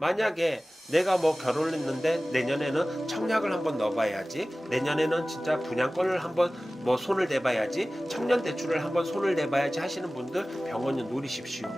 만약에 내가 뭐 결혼을 했는데 내년에는 청약을 한번 넣어봐야지 내년에는 진짜 분양권을 한번 뭐 손을 대봐야지 청년 대출을 한번 손을 대봐야지 하시는 분들 병원을 노리십시오.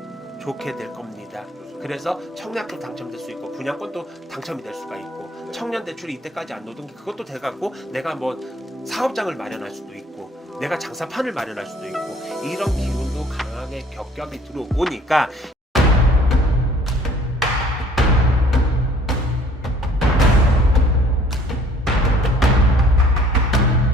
좋게 될 겁니다. 그래서 청약도 당첨될 수 있고 분양권도 당첨이 될 수가 있고 청년 대출이 이때까지 안 놓던 게 그것도 돼갖고 내가 뭐 사업장을 마련할 수도 있고 내가 장사판을 마련할 수도 있고 이런 기운도 강하게 겹겹이 들어오니까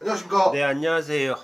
안녕하십니까. 네 안녕하세요.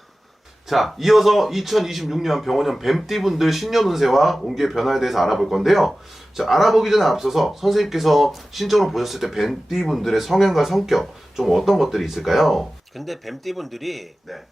자, 이어서 2026년 병원년 뱀띠분들 신년 운세와 운기의 변화에 대해서 알아볼 건데요. 자, 알아보기 전에 앞서서 선생님께서 신청을 보셨을 때 뱀띠분들의 성향과 성격 좀 어떤 것들이 있을까요? 근데 뱀띠분들이 네.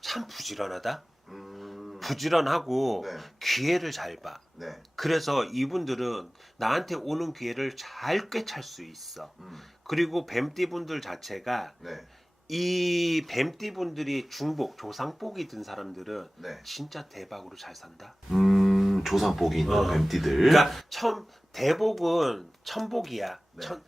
참 부지런하다. 음. 부지런하고 네. 기회를 잘 봐. 네. 그래서 이분들은 나한테 오는 기회를 잘 꿰찰 수 있어. 음. 그리고 뱀띠분들 자체가 네. 이 뱀띠 분들이 중복, 조상복이 든 사람들은 네. 진짜 대박으로 잘 산다. 음, 조상복이 있는 어. 뱀띠들. 그러니까 처음 대복은 천복이야. 네. 천,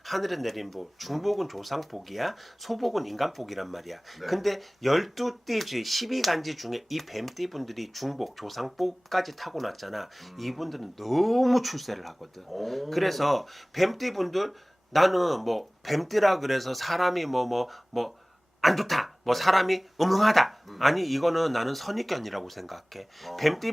하늘에 내린 복. 중복은 조상복이야. 소복은 인간복이란 말이야. 네. 근데 12띠지 12간지 중에 이 뱀띠 분들이 중복, 조상복까지 타고났잖아. 음. 이분들은 너무 출세를 하거든. 오. 그래서 뱀띠 분들 나는 뭐 뱀띠라 그래서 사람이 뭐 뭐 뭐 안 좋다. 뭐 사람이 음흉하다. 음. 아니 이거는 나는 선입견이라고 생각해. 어. 뱀띠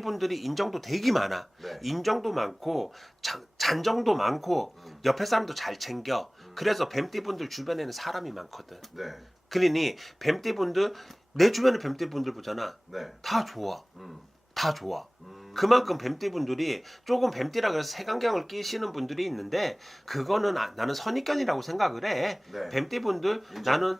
분들이 인정도 되게 많아. 네. 인정도 많고 잔, 잔정도 많고 음. 옆에 사람도 잘 챙겨. 음. 그래서 뱀띠 분들 주변에는 사람이 많거든. 네. 그러니 뱀띠 분들 내 주변에 뱀띠 분들 보잖아. 네. 다 좋아. 음. 다 좋아. 음. 그만큼 뱀띠 분들이 조금 뱀띠라 그래서 색안경을 끼시는 분들이 있는데 그거는 아- 나는 선입견이라고 생각을 해. 네. 뱀띠 분들 인정. 나는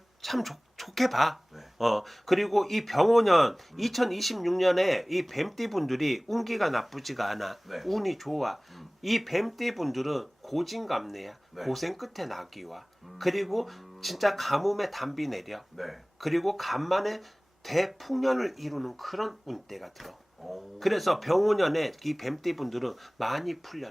참 좋, 좋게 봐. 네. 어 그리고 이 병호년 음. 2026년에 이 뱀띠 분들이 운기가 나쁘지가 않아. 네. 운이 좋아. 음. 이 뱀띠 분들은 고진감래야. 네. 고생 끝에 낙이 와. 음. 그리고 진짜 가뭄에 담비 내려. 네. 그리고 간만에 대풍년을 이루는 그런 운대가 들어. 오. 그래서 병호년에 이 뱀띠 분들은 많이 풀려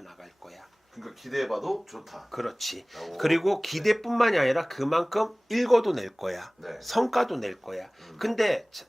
나갈 거야. 그러니까 기대해봐도 좋다. 그렇지. 오. 그리고 기대뿐만이 아니라 그만큼 읽어도 낼 거야. 네. 성과도 낼 거야. 음. 근데 자-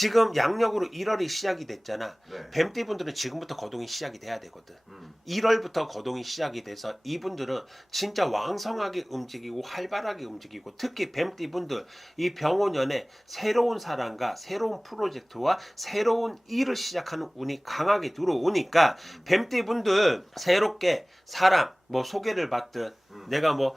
지금 양력으로 1월이 시작이 됐잖아. 네. 뱀띠 분들은 지금부터 거동이 시작이 돼야 되거든. 음. 1월부터 거동이 시작이 돼서 이분들은 진짜 왕성하게 움직이고 활발하게 움직이고 특히 뱀띠 분들 이 병원년에 새로운 사람과 새로운 프로젝트와 새로운 일을 시작하는 운이 강하게 들어오니까 음. 뱀띠 분들 새롭게 사람 뭐 소개를 받든 음. 내가 뭐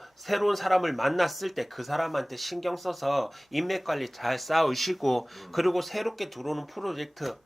새로운 사람을 만났을 때 그 사람한테 신경 써서 인맥 관리 잘 쌓으시고 음. 그리고 새롭게 들어오는 프로젝트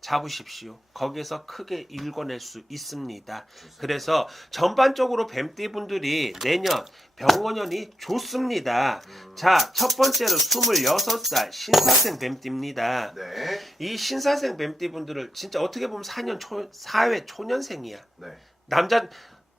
잡으십시오. 거기서 크게 읽어낼 수 있습니다. 좋습니다. 그래서 전반적으로 뱀띠 분들이 내년 병원년이 좋습니다. 음. 자, 첫 번째로 26살 신사생 뱀띠입니다. 네. 이 신사생 뱀띠 분들을 진짜 어떻게 보면 4년 초, 사회 초년생이야. 네. 남자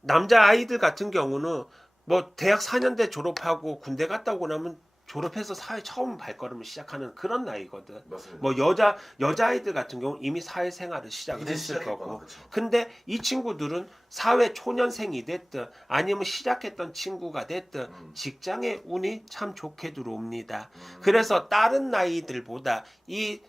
남자 아이들 같은 경우는 뭐 대학 4년대 졸업하고 군대 갔다 오고 나면 졸업해서 사회 처음 발걸음을 시작하는 그런 나이거든. 맞습니다. 뭐 여자 여자 아이들 같은 경우 이미 사회 생활을 시작을 했을 거고. 그쵸. 근데 이 친구들은 사회 초년생이 됐든 아니면 시작했던 친구가 됐든 음. 직장의 운이 참 좋게 들어옵니다. 음. 그래서 다른 나이들보다 이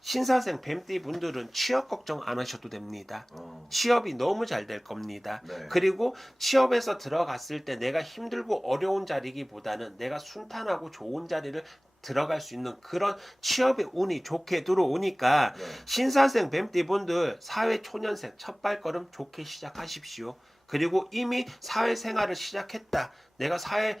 신사생 뱀띠 분들은 취업 걱정 안 하셔도 됩니다. 어. 취업이 너무 잘 될 겁니다. 네. 그리고 취업에서 들어갔을 때 내가 힘들고 어려운 자리기보다는 내가 순탄하고 좋은 자리를 들어갈 수 있는 그런 취업의 운이 좋게 들어오니까 네. 신사생 뱀띠 분들 사회 초년생 첫 발걸음 좋게 시작하십시오. 그리고 이미 사회 생활을 시작했다. 내가 사회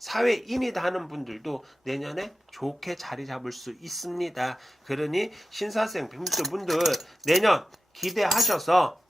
사회인이다 하는 분들도 내년에 좋게 자리 잡을 수 있습니다. 그러니 신사생 분들 내년 기대하셔서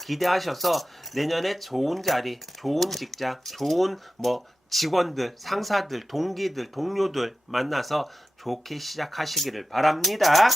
기대하셔서 내년에 좋은 자리, 좋은 직장, 좋은 뭐 직원들, 상사들, 동기들, 동료들 만나서 좋게 시작하시기를 바랍니다.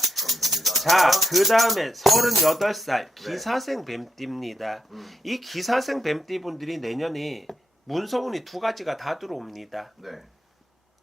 자, 그 다음에 38살 기사생 뱀띠입니다. 음. 이 기사생 뱀띠 분들이 내년에 문서운이 두 가지가 다 들어옵니다. 네.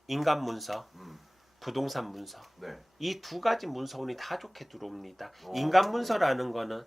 인간 문서, 음. 부동산 문서. 네. 이 두 가지 문서 운이 다 좋게 들어옵니다. 오. 인간 문서라는 거는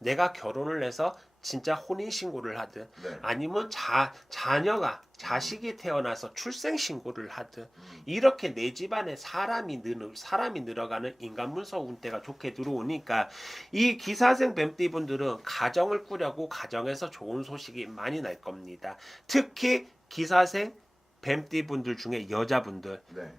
내가 결혼을 해서 진짜 혼인 신고를 하든 네. 아니면 자 자녀가 자식이 태어나서 출생 신고를 하든 음. 이렇게 내 집안에 사람이 늘 사람이 늘어가는 인간 문서 운때가 좋게 들어오니까 이 기사생 뱀띠 분들은 가정을 꾸려고 가정에서 좋은 소식이 많이 날 겁니다. 특히 기사생 뱀띠 분들 중에 여자분들 네.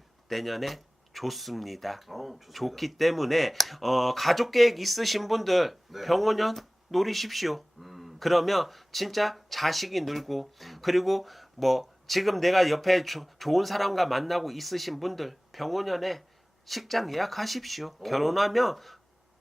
내년에 좋습니다. 어, 좋습니다. 좋기 때문에 어, 가족 계획 있으신 분들 네. 병원연 노리십시오. 음. 그러면 진짜 자식이 늘고 음. 그리고 뭐 지금 내가 옆에 조- 좋은 사람과 만나고 있으신 분들 병원연에 식장 예약하십시오. 오. 결혼하면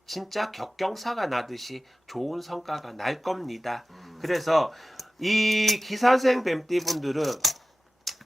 진짜 격경사가 나듯이 좋은 성과가 날 겁니다. 음. 그래서 이 기사생 뱀띠 분들은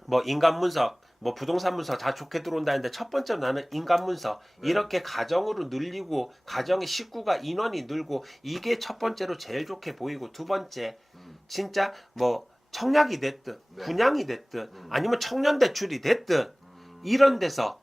뭐 인간 문서, 뭐 부동산 문서 다 좋게 들어온다는데 첫 번째로 나는 인간 문서 네. 이렇게 가정으로 늘리고 가정의 식구가 인원이 늘고 이게 첫 번째로 제일 좋게 보이고 두 번째 음. 진짜 뭐 청약이 됐든 네. 분양이 됐든 음. 아니면 청년 대출이 됐든 음. 이런 데서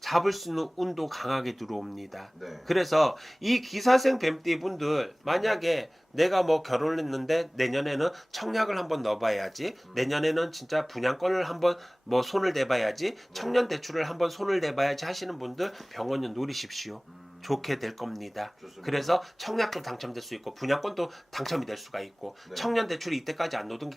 잡을 수 있는 운도 강하게 들어옵니다. 네. 그래서 이 기사생 뱀띠 분들 만약에 내가 뭐 결혼을 했는데 내년에는 청약을 한번 넣어봐야지 음. 내년에는 진짜 분양권을 한번 뭐 손을 대봐야지 네. 청년 대출을 한번 손을 대봐야지 하시는 분들 병원을 노리십시오. 음. 좋게 될 겁니다. 좋습니다. 그래서 청약도 당첨될 수 있고 분양권도 당첨이 될 수가 있고 네. 청년 대출이 이때까지 안 놓던 게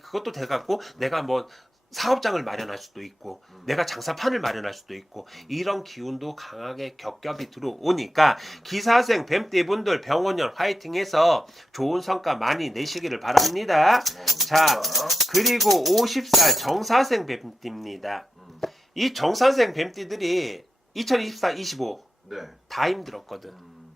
그것도 돼갖고 내가 뭐 사업장을 마련할 수도 있고 음. 내가 장사판을 마련할 수도 있고 이런 기운도 강하게 겹겹이 들어오니까 기사생 뱀띠 분들 병원연 화이팅해서 좋은 성과 많이 내시기를 바랍니다. 어, 자. 그리고 50살 정사생 뱀띠입니다. 음. 이 정사생 뱀띠들이 2024, 25 네. 다 힘들었거든. 음.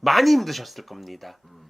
많이 힘드셨을 겁니다. 음.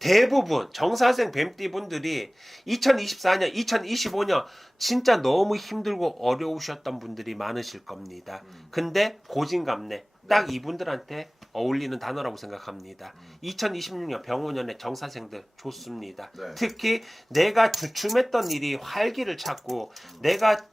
대부분 정사생 뱀띠 분들이 2024년, 2025년 진짜 너무 힘들고 어려우셨던 분들이 많으실 겁니다. 음. 근데 고진감래 딱 이분들한테 어울리는 단어라고 생각합니다. 음. 2026년 병원연의 정사생들 좋습니다. 네. 특히 내가 주춤했던 일이 활기를 찾고 음. 내가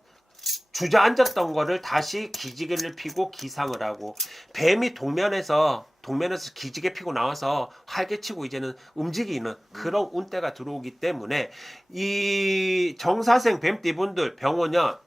주저앉았던 거를 다시 기지개를 피고 기상을 하고 뱀이 동면에서 동면에서 기지개 피고 나와서 활개치고 이제는 움직이는 그런 운때가 들어오기 때문에 이 정사생 뱀띠 분들 병원연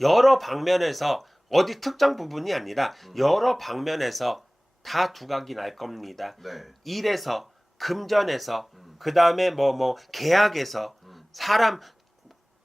여러 방면에서 어디 특정 부분이 아니라 음. 여러 방면에서 다 두각이 날 겁니다. 네. 일에서 금전에서 음. 그 다음에 뭐 뭐 계약에서 음. 사람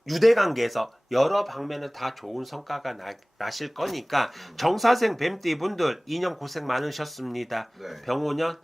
유대 관계에서 여러 방면에 다 좋은 성과가 나, 나실 거니까 음. 정사생 뱀띠 분들 2년 고생 많으셨습니다. 네. 병원연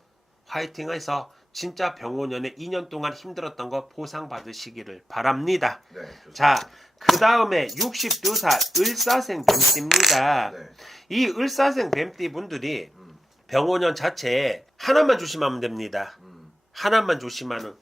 화이팅해서 진짜 병원연에 2년 동안 힘들었던 거 보상 받으시기를 바랍니다. 네. 자, 그 다음에 62살 을사생 뱀띠입니다. 네. 이 을사생 뱀띠 분들이 음. 병원연 자체에 하나만 조심하면 됩니다. 음. 하나만 조심하는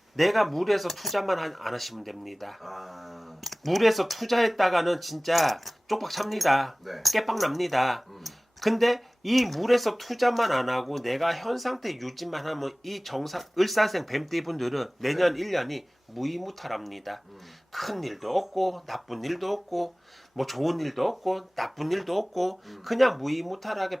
내가 물에서 투자만 하- 안 하시면 됩니다. 아. 물에서 투자했다가는 진짜 쪽박 찹니다. 네. 깨빵 납니다. 음. 근데 이 물에서 투자만 안 하고 내가 현 상태 유지만 하면 이 정사 을사생 뱀띠 분들은 내년 1년이 무이무탈합니다. 음. 큰 일도 없고 나쁜 일도 없고 뭐 좋은 일도 없고 나쁜 일도 없고 음. 그냥 무이무탈하게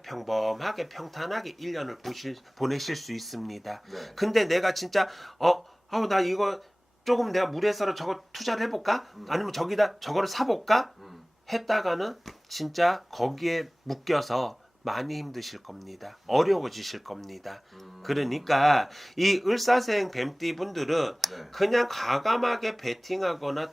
평범하게 평탄하게 1년을 보실 보내실 수 있습니다. 네. 근데 내가 진짜 어, 아우 나 이거 조금 내가 물에서 저거 투자를 해볼까? 음. 아니면 저기다 저거를 사볼까? 음. 했다가는 진짜 거기에 묶여서 많이 힘드실 겁니다. 어려워지실 겁니다. 음. 그러니까 이 을사생 뱀띠 분들은 네. 그냥 과감하게 베팅하거나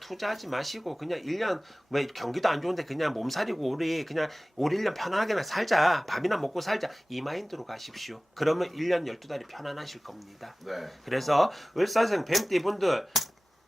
투자하지 마시고 그냥 1년 왜 경기도 안 좋은데 그냥 몸살이고 우리 그냥 올 1년 편안하게나 살자 밥이나 먹고 살자 이 마인드로 가십시오 그러면 1년 12달이 편안하실 겁니다 네. 그래서 을사생 뱀띠 분들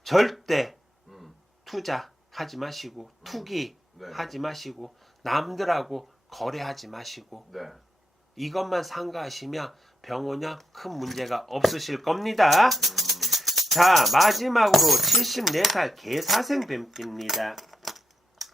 절대 음. 투자하지 마시고 투기 네. 하지 마시고 남들하고 거래하지 마시고 네. 이것만 상가하시면 병원에 큰 문제가 없으실 겁니다. 음. 자 마지막으로 74살 개사생 뱀띠입니다.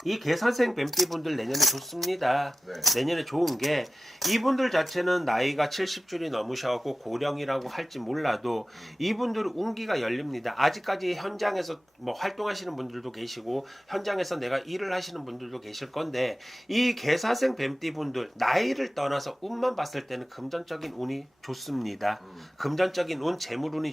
이 계산생 뱀띠 분들 내년에 좋습니다. 네. 내년에 좋은 게 이분들 자체는 나이가 70줄이 넘으셔갖고 고령이라고 할지 몰라도 이분들은 운기가 열립니다. 아직까지 현장에서 뭐 활동하시는 분들도 계시고 현장에서 내가 일을 하시는 분들도 계실 건데 이 계사생 뱀띠 분들 나이를 떠나서 운만 봤을 때는 금전적인 운이 좋습니다. 음. 금전적인 운, 재물 운이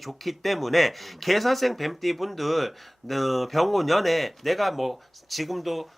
좋기 때문에 계사생 뱀띠 분들 어, 병오년에 내가 뭐 지금도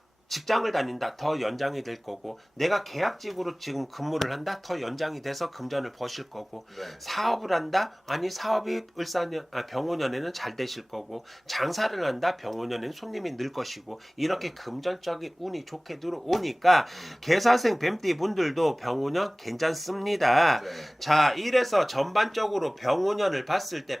직장을 다닌다 더 연장이 될 거고 내가 계약직으로 지금 근무를 한다 더 연장이 돼서 금전을 버실 거고 네. 사업을 한다 아니 사업이 을사년 아, 병오년에는 잘 되실 거고 장사를 한다 병오년에는 손님이 늘 것이고 이렇게 금전적인 운이 좋게 들어오니까 계사생 뱀띠 분들도 병오년 괜찮습니다. 네. 자, 이래서 전반적으로 병오년을 봤을 때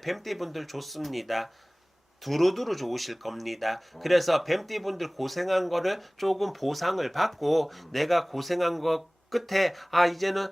뱀띠 분들 좋습니다. 두루두루 좋으실 겁니다. 그래서 뱀띠 분들 고생한 거를 조금 보상을 받고 내가 고생한 거 끝에 아 이제는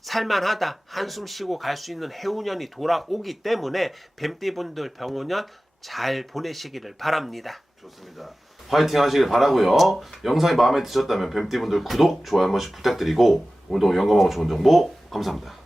살만하다 한숨 쉬고 갈 수 있는 해운년이 돌아오기 때문에 뱀띠 분들 병오년 잘 보내시기를 바랍니다. 좋습니다. 화이팅 하시길 바라고요. 영상이 마음에 드셨다면 뱀띠분들 구독, 좋아요 한 번씩 부탁드리고 오늘도 영감하고 좋은 정보 감사합니다.